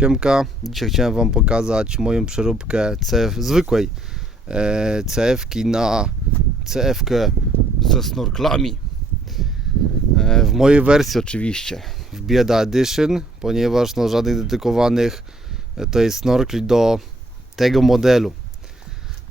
Siemka, dzisiaj chciałem Wam pokazać moją przeróbkę CF, zwykłej e, CF-ki na CF-kę ze snorklami. E, w mojej wersji oczywiście, w Bieda Edition, ponieważ no, żadnych dedykowanych e, to jest snorkli do tego modelu,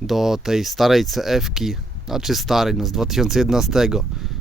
do tej starej CF-ki, znaczy starej, no z 2011,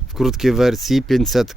w krótkiej wersji 500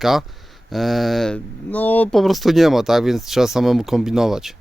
E, no po prostu nie ma, tak, więc trzeba samemu kombinować.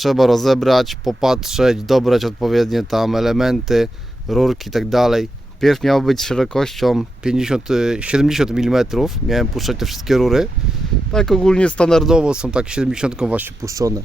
Trzeba rozebrać, popatrzeć, dobrać odpowiednie tam elementy, rurki i tak dalej. Pierw miało być szerokością 50, y, 70 mm, miałem puszczać te wszystkie rury. Tak ogólnie standardowo są tak 70 właśnie puszczone.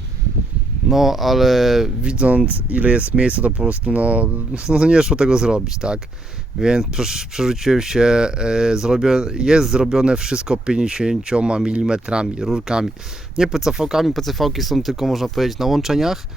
No, ale widząc ile jest miejsca, to po prostu no, no nie szło tego zrobić, tak? Więc przerzuciłem się, e, jest zrobione wszystko 50 mm rurkami. Nie PCV-kami, PCV-ki są tylko można powiedzieć na łączeniach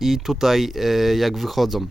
i tutaj e, jak wychodzą.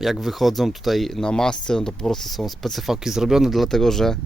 Jak wychodzą tutaj na masce, no to po prostu są PCV-ki zrobione, dlatego że,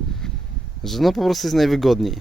że no po prostu jest najwygodniej.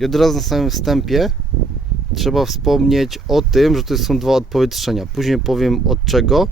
I od razu na samym wstępie trzeba wspomnieć o tym, że to są dwa odpowietrzenia. Później powiem od czego.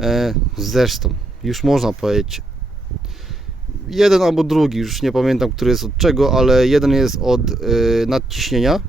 E, zresztą, już można powiedzieć. Jeden albo drugi, już nie pamiętam, który jest od czego, ale jeden jest od e, nadciśnienia,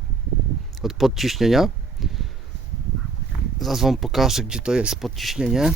od podciśnienia. Zaraz Wam pokażę, gdzie to jest podciśnienie.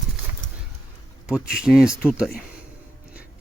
Podciśnienie jest tutaj.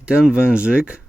I ten wężyk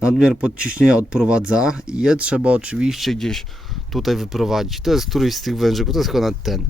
nadmiar podciśnienia odprowadza i je trzeba oczywiście gdzieś tutaj wyprowadzić. To jest któryś z tych wężyków, to jest chyba ten.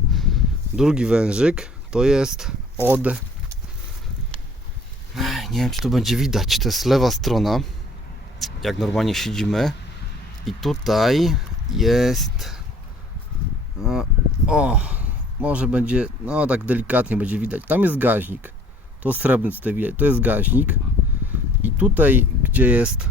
Drugi wężyk to jest od nie wiem czy to będzie widać, to jest lewa strona jak normalnie siedzimy. I tutaj jest no, o, może będzie no tak delikatnie będzie widać, tam jest gaźnik. To srebrny tutaj widać, to jest gaźnik. I tutaj gdzie jest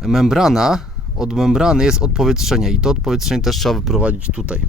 membrana od membrany jest odpowietrzenie i to odpowietrzenie też trzeba wyprowadzić tutaj.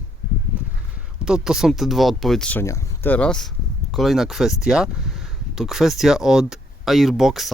To, to są te dwa odpowietrzenia. Teraz kolejna kwestia to kwestia od airboxa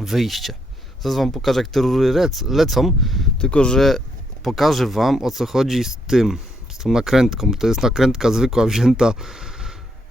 wyjście. Zaraz Wam pokażę jak te rury lec- lecą, tylko że pokażę Wam o co chodzi z tym, z tą nakrętką. To jest nakrętka zwykła wzięta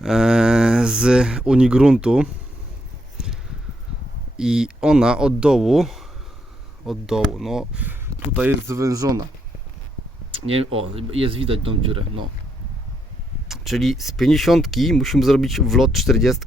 e, z Unigruntu i ona od dołu od dołu. No tutaj jest zwężona. Nie, o, jest widać tą dziurę. No. Czyli z 50 musimy zrobić wlot 40.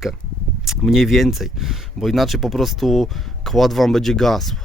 Mniej więcej, bo inaczej po prostu kład wam będzie gasł.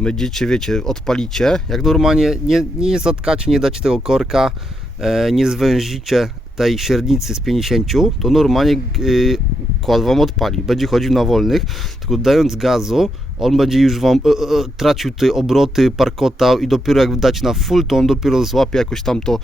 Będziecie, wiecie, odpalicie. Jak normalnie nie, nie zatkacie, nie dacie tego korka, e, nie zwęzicie tej średnicy z 50, to normalnie yy, kład wam odpali. Będzie chodził na wolnych, tylko dając gazu, on będzie już wam e, e, tracił te obroty, parkotał i dopiero jak dać na full, to on dopiero złapie jakoś tam to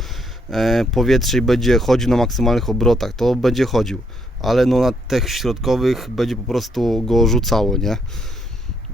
e, powietrze i będzie chodził na maksymalnych obrotach. To będzie chodził, ale no na tych środkowych będzie po prostu go rzucało, nie?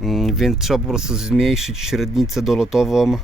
Mm, więc trzeba po prostu zmniejszyć średnicę dolotową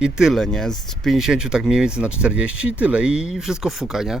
i tyle, nie? Z 50 tak mniej więcej na 40 i tyle i wszystko fuka, nie?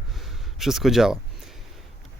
Wszystko działa.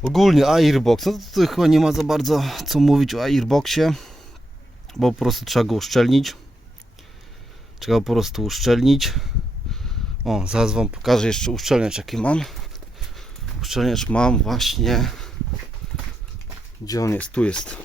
Ogólnie Airbox, no to, to chyba nie ma za bardzo co mówić o Airboxie, bo po prostu trzeba go uszczelnić. Trzeba go po prostu uszczelnić. O, zaraz Wam pokażę jeszcze uszczelniacz jaki mam. Uszczelniacz mam właśnie. Gdzie on jest? Tu jest.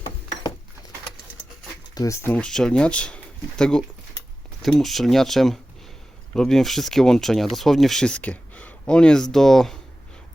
Tu jest ten uszczelniacz. Tego, tym uszczelniaczem robiłem wszystkie łączenia, dosłownie wszystkie. On jest do.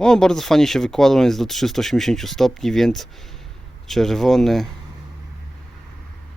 On bardzo fajnie się wykłada, on jest do 380 stopni, więc czerwony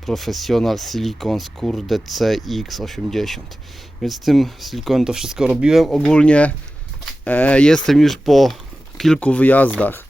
Professional Silicon Skurde CX80. Więc tym silikonem to wszystko robiłem. Ogólnie e, jestem już po kilku wyjazdach.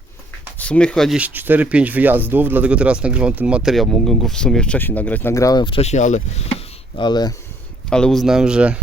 W sumie chyba gdzieś 4-5 wyjazdów, dlatego teraz nagrywam ten materiał. Mogłem go w sumie wcześniej nagrać. Nagrałem wcześniej, ale, ale, ale uznałem, że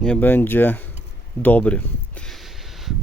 nie będzie dobry.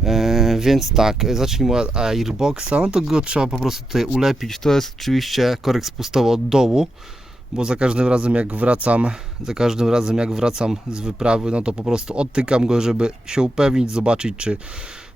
E, więc tak, zacznijmy od airboxa. No to go trzeba po prostu tutaj ulepić. To jest oczywiście korek spustowy od dołu, bo za każdym razem jak wracam, za każdym razem jak wracam z wyprawy, no to po prostu odtykam go, żeby się upewnić, zobaczyć czy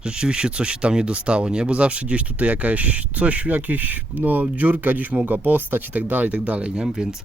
rzeczywiście coś się tam nie dostało, nie? Bo zawsze gdzieś tutaj jakaś coś, jakieś no dziurka gdzieś mogła postać i tak dalej, i tak dalej, nie? Więc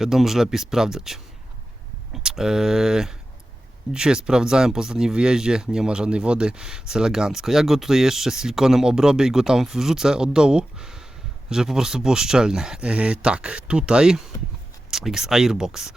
wiadomo, że lepiej sprawdzać. Dzisiaj sprawdzałem po ostatnim wyjeździe, nie ma żadnej wody, jest elegancko. Ja go tutaj jeszcze silikonem obrobię i go tam wrzucę od dołu, żeby po prostu było szczelne. E, tak, tutaj jest airbox.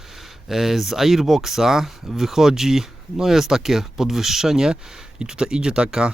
E, z airboxa wychodzi, no jest takie podwyższenie i tutaj idzie taka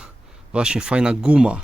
właśnie fajna guma.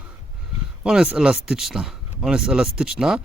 Ona jest elastyczna. Ona jest elastyczna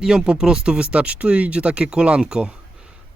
i ją po prostu wystarczy. Tu idzie takie kolanko.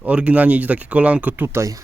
Oryginalnie idzie takie kolanko tutaj.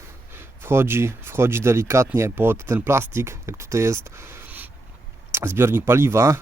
Wchodzi, wchodzi delikatnie pod ten plastik, jak tutaj jest zbiornik paliwa.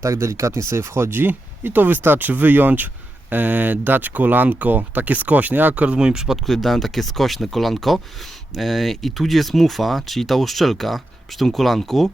Tak delikatnie sobie wchodzi i to wystarczy wyjąć, e, dać kolanko, takie skośne. Ja akurat w moim przypadku tutaj dałem takie skośne kolanko e, i tu gdzie jest mufa, czyli ta uszczelka przy tym kolanku,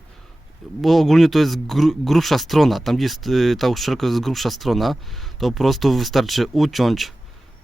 bo ogólnie to jest gru, grubsza strona, tam gdzie jest y, ta uszczelka to jest grubsza strona, to po prostu wystarczy uciąć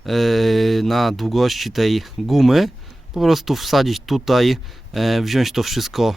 y, na długości tej gumy, po prostu wsadzić tutaj, e, wziąć to wszystko,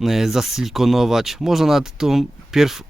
e, zasilikonować, można nawet tą pierw,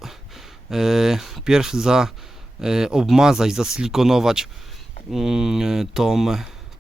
e, pierw za, obmazać, zasilikonować mm, tą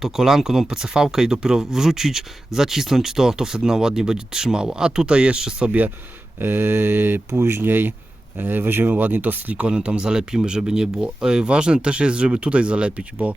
to kolanko, tą PCV-kę i dopiero wrzucić, zacisnąć to, to wtedy na ładnie będzie trzymało. A tutaj jeszcze sobie e, później e, weźmiemy ładnie to silikonem, tam zalepimy, żeby nie było. E, ważne też jest, żeby tutaj zalepić, bo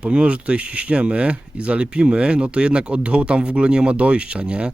pomimo, że tutaj ściśniemy i zalepimy, no to jednak od dołu tam w ogóle nie ma dojścia, nie?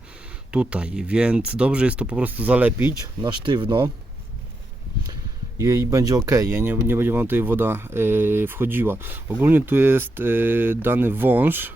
Tutaj, więc dobrze jest to po prostu zalepić na sztywno i, będzie ok, nie, nie, będzie Wam tutaj woda y, wchodziła. Ogólnie tu jest y, dany wąż.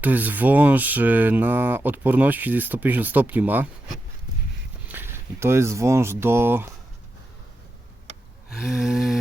To jest wąż na odporności 150 stopni ma. I to jest wąż do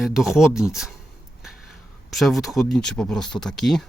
do chłodnic. Przewód chłodniczy po prostu taki.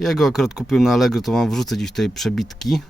Ja go akurat kupiłem na Allegro, to mam wrzucę gdzieś tutaj przebitki.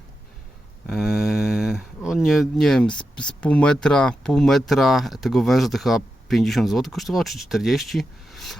Eee, on nie, nie wiem, z, z pół metra, pół metra tego węża to chyba 50 zł kosztowało, czy 40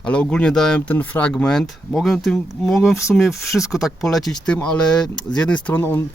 ale ogólnie dałem ten fragment. Mogłem, tym, mogłem w sumie wszystko tak polecieć tym, ale z jednej strony on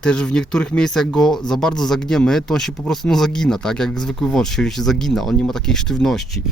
też w niektórych miejscach go za bardzo zagniemy, to on się po prostu no, zagina, tak jak zwykły wąż się, się zagina, on nie ma takiej sztywności,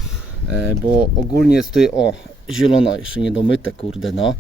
e, bo ogólnie jest tutaj, o, zielona, jeszcze nie domyte, kurde, no,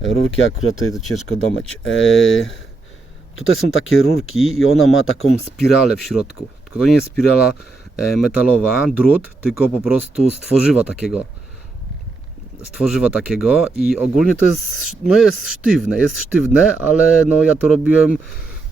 rurki akurat tutaj to ciężko domyć. E, Tutaj są takie rurki i ona ma taką spiralę w środku. Tylko to nie jest spirala e, metalowa, drut, tylko po prostu stworzywa takiego. Stworzywa takiego i ogólnie to jest, no jest sztywne, jest sztywne, ale no ja to robiłem,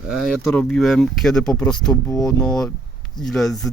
e, ja to robiłem kiedy po prostu było no ile z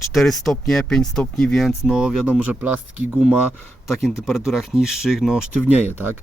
4 stopnie, 5 stopni, więc no wiadomo, że plastik i guma w takich temperaturach niższych no sztywnieje, tak?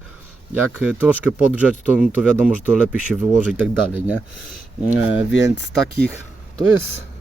jak e, troszkę podgrzać, to, to wiadomo, że to lepiej się wyłoży i tak dalej, nie? E, więc takich to jest.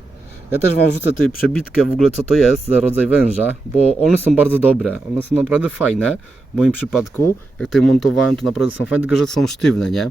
Ja też Wam wrzucę tutaj przebitkę w ogóle co to jest za rodzaj węża, bo one są bardzo dobre, one są naprawdę fajne. W moim przypadku, jak tutaj montowałem, to naprawdę są fajne, tylko że są sztywne, nie?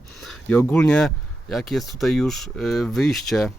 I ogólnie, jak jest tutaj już e, wyjście,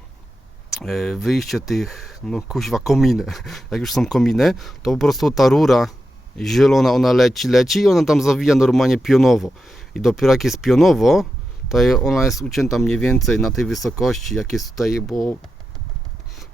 e, wyjście tych, no kuźwa, kominy, jak już są kominy, to po prostu ta rura zielona, ona leci, leci i ona tam zawija normalnie pionowo. I dopiero jak jest pionowo, to ona jest ucięta mniej więcej na tej wysokości, jak jest tutaj, bo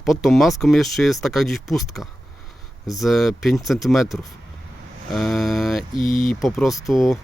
pod tą maską jeszcze jest taka gdzieś pustka z 5 cm. I po prostu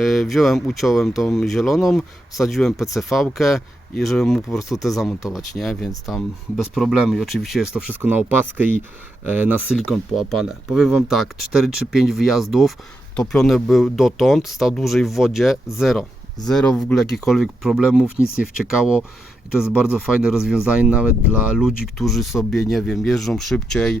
e, wziąłem, uciąłem tą zieloną, wsadziłem PCV-kę i żeby mu po prostu te zamontować, nie? Więc tam bez problemu. I oczywiście jest to wszystko na opaskę i e, na silikon połapane. Powiem Wam tak, 4 czy 5 wyjazdów topiony był dotąd, stał dłużej w wodzie, zero. Zero w ogóle jakichkolwiek problemów, nic nie wciekało i to jest bardzo fajne rozwiązanie nawet dla ludzi, którzy sobie, nie wiem, jeżdżą szybciej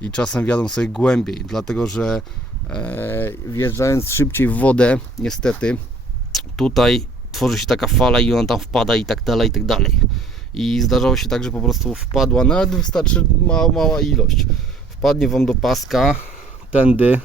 i czasem wjadą sobie głębiej, dlatego że e, wjeżdżając szybciej w wodę, niestety, tutaj tworzy się taka fala i ona tam wpada i tak dalej, i tak dalej. I zdarzało się tak, że po prostu wpadła, nawet wystarczy mała, mała ilość. Wpadnie Wam do paska, tędy,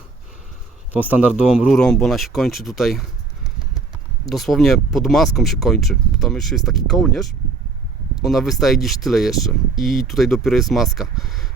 tą standardową rurą, bo ona się kończy tutaj, dosłownie pod maską się kończy. Tam jeszcze jest taki kołnierz, ona wystaje gdzieś tyle jeszcze i tutaj dopiero jest maska.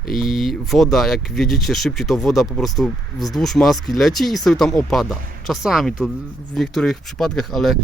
I woda, jak wiedziecie szybciej, to woda po prostu wzdłuż maski leci i sobie tam opada. Czasami to w niektórych przypadkach, ale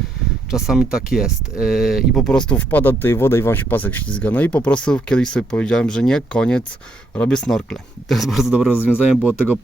czasami tak jest. Yy, I po prostu wpada do tej wody i Wam się pasek ślizga. No i po prostu kiedyś sobie powiedziałem, że nie, koniec, robię snorkle. To jest bardzo dobre rozwiązanie, bo od tego,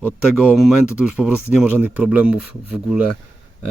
od tego momentu to już po prostu nie ma żadnych problemów w ogóle. Yy,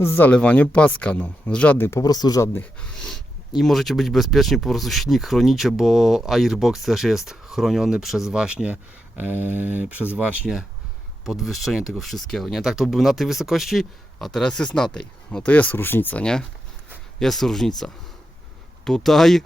zalewanie paska, no. Żadnych, po prostu żadnych. I możecie być bezpieczni, po prostu silnik chronicie, bo airbox też jest chroniony przez właśnie, e, przez właśnie podwyższenie tego wszystkiego, nie? Tak to był na tej wysokości, a teraz jest na tej. No to jest różnica, nie? Jest różnica. Tutaj,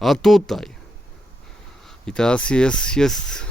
a tutaj. I teraz jest, jest,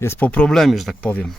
jest po problemie, że tak powiem.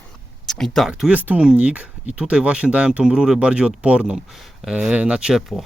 I tak, tu jest tłumnik i tutaj właśnie dałem tą rurę bardziej odporną e, na ciepło.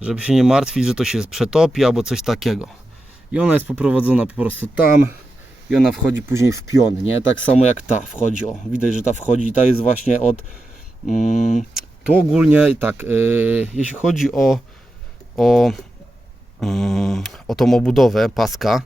Żeby się nie martwić, że to się przetopi albo coś takiego. I ona jest poprowadzona po prostu tam i ona wchodzi później w pion, nie? Tak samo jak ta wchodzi, o, widać, że ta wchodzi i ta jest właśnie od mm, tu ogólnie tak, yy, jeśli chodzi o o, mm, o tą obudowę paska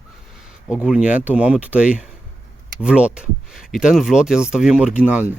ogólnie, to mamy tutaj wlot. I ten wlot ja zostawiłem oryginalny.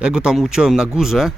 Ja go tam uciąłem na górze.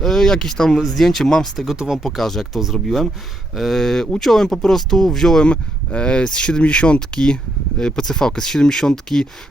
E, Jakieś tam zdjęcie mam z tego, to Wam pokażę, jak to zrobiłem. E, Uciąłem po prostu, wziąłem e, z 70 PCV, z 70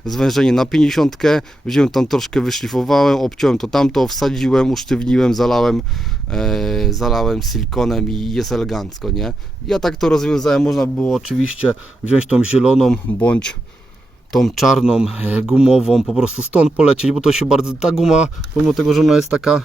zwężenie na 50, wziąłem tam troszkę wyszlifowałem, obciąłem to tamto, wsadziłem, usztywniłem, zalałem, e, zalałem silikonem i jest elegancko, nie? Ja tak to rozwiązałem, można było oczywiście wziąć tą zieloną bądź tą czarną e, gumową, po prostu stąd polecieć, bo to się bardzo, ta guma, pomimo tego, że ona jest taka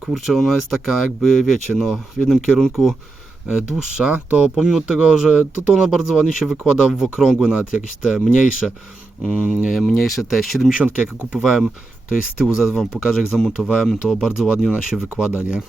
kurczę, ona jest taka jakby, wiecie, no w jednym kierunku e, dłuższa, to pomimo tego, że to, to ona bardzo ładnie się wykłada w okrągłe, nawet jakieś te mniejsze, mm, mniejsze te 70 jak kupowałem, to jest z tyłu, zaraz Wam pokażę jak zamontowałem, to bardzo ładnie ona się wykłada, nie?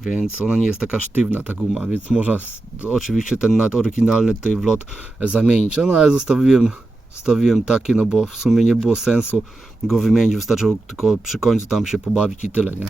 Więc ona nie jest taka sztywna ta guma, więc można oczywiście ten nad oryginalny tutaj wlot e, zamienić, no ale zostawiłem Zostawiłem takie, no bo w sumie nie było sensu go wymienić, wystarczyło tylko przy końcu tam się pobawić i tyle, nie?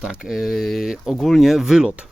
Tak, yy, ogólnie wylot.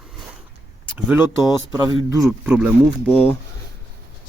Wylot to sprawił dużo problemów, bo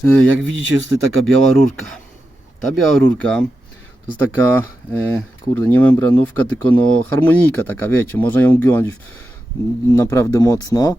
yy, jak widzicie jest tutaj taka biała rurka. Ta biała rurka to jest taka, yy, kurde, nie membranówka, tylko no harmonijka taka, wiecie, można ją giąć naprawdę mocno.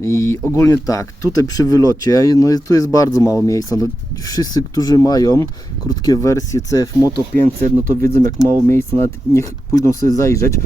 I ogólnie tak, tutaj przy wylocie, no tu jest bardzo mało miejsca. No, wszyscy, którzy mają krótkie wersje CF Moto 500, no to wiedzą jak mało miejsca, nawet niech pójdą sobie zajrzeć.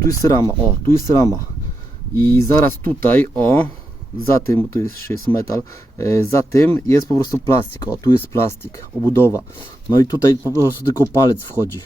Tu jest rama, o, tu jest rama. I zaraz tutaj, o, za tym, bo tu jest, jest metal, e, za tym jest po prostu plastik, o, tu jest plastik, obudowa. No i tutaj po prostu tylko palec wchodzi.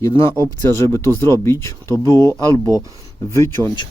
Jedyna opcja, żeby to zrobić, to było albo wyciąć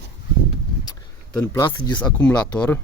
ten plastik jest akumulator,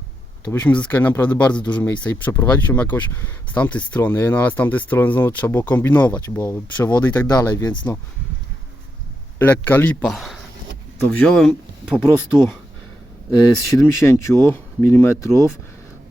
to byśmy zyskali naprawdę bardzo dużo miejsca i przeprowadzić ją jakoś z tamtej strony, no ale z tamtej strony znowu trzeba było kombinować, bo przewody i tak dalej, więc no lekka lipa. To wziąłem po prostu y, z 70 mm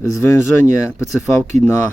zwężenie PCV-ki na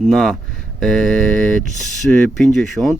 na e, 3,50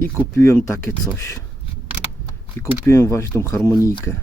i kupiłem takie coś. I kupiłem właśnie tą harmonijkę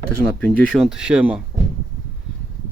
też na 50 siema.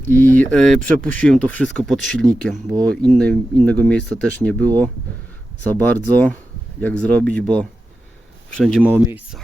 I e, przepuściłem to wszystko pod silnikiem bo innego miejsca też nie było za bardzo. Jak zrobić bo wszędzie mało miejsca.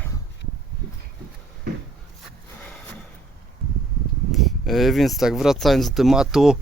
E, więc tak wracając do tematu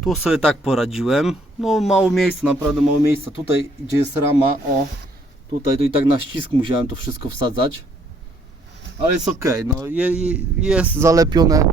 tu sobie tak poradziłem. No mało miejsca naprawdę mało miejsca. Tutaj gdzie jest rama o tutaj to i tak na ścisk musiałem to wszystko wsadzać ale jest ok, no je, je- jest zalepione,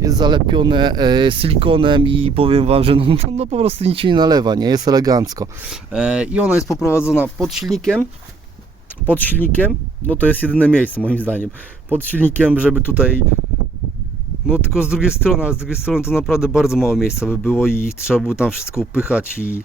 jest zalepione e, silikonem i powiem Wam, że no, no, no po prostu nic się nie nalewa, nie, jest elegancko. E, I ona jest poprowadzona pod silnikiem, pod silnikiem, no to jest jedyne miejsce moim zdaniem, pod silnikiem, żeby tutaj, no tylko z drugiej strony, ale z drugiej strony to naprawdę bardzo mało miejsca by było i trzeba było tam wszystko upychać i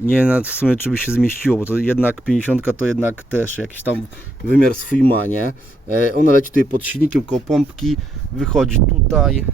nie w sumie czy by się zmieściło, bo to jednak 50 to jednak też jakiś tam wymiar swój ma, nie? E, Ona leci tutaj pod silnikiem koło pompki, wychodzi tutaj.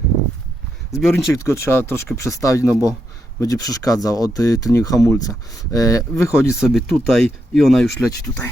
Zbiorniczek tylko trzeba troszkę przestawić, no bo będzie przeszkadzał od y, tylnego hamulca. E, Wychodzi sobie tutaj i ona już leci tutaj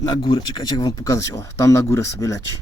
na górę. Czekajcie jak Wam pokazać. O, tam na górę sobie leci.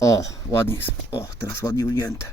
O, ładnie jest. O, teraz ładnie ujęte.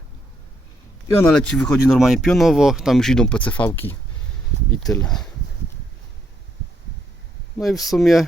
I ona leci, wychodzi normalnie pionowo, tam już idą PCV-ki i tyle. No i w sumie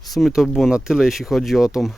w sumie to było na tyle, jeśli chodzi o tą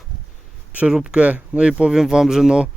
przeróbkę. No i powiem Wam, że no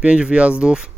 5 wyjazdów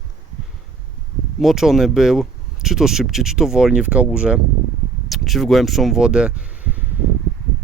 moczony był, czy to szybciej, czy to wolniej w kałuże, czy w głębszą wodę.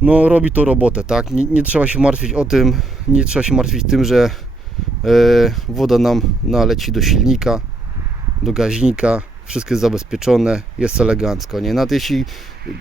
No robi to robotę, tak? Nie, nie trzeba się martwić o tym, nie trzeba się martwić tym, że E, woda nam naleci do silnika, do gaźnika, wszystko jest zabezpieczone, jest elegancko. Nie? Nawet jeśli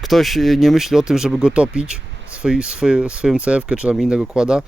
ktoś e, nie myśli o tym, żeby go topić, swoi, swoją, swoją CF-kę czy tam innego kłada,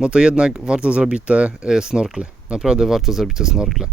no to jednak warto zrobić te e, snorkle. Naprawdę warto zrobić te snorkle.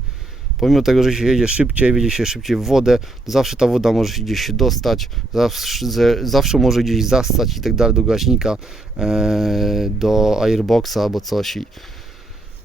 Pomimo tego, że się jedzie szybciej, wiedzie się szybciej w wodę, zawsze ta woda może się gdzieś dostać, zawsze, zawsze może gdzieś zastać i tak dalej do gaźnika, e, do airboxa albo coś. I,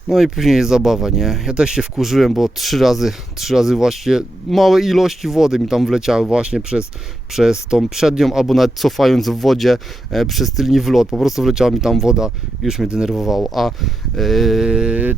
no i później jest zabawa, nie? Ja też się wkurzyłem, bo trzy razy, trzy razy właśnie małe ilości wody mi tam wleciały właśnie przez, przez tą przednią, albo nawet cofając w wodzie e, przez tylni wlot. Po prostu wleciała mi tam woda i już mnie denerwowało. A e,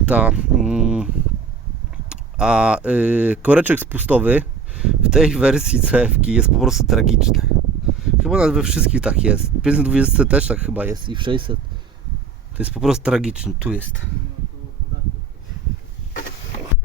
ta... Mm, a y, koreczek spustowy w tej wersji CF-ki jest po prostu tragiczny. Chyba nawet we wszystkich tak jest. W 520 też tak chyba jest i w 600. To jest po prostu tragiczny. Tu jest.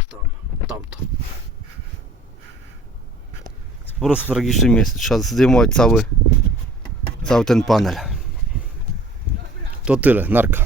Tam, tamto. Jest po prostu w tragicznym miejscu. Trzeba zdejmować cały, cały ten panel. To tyle. Narka.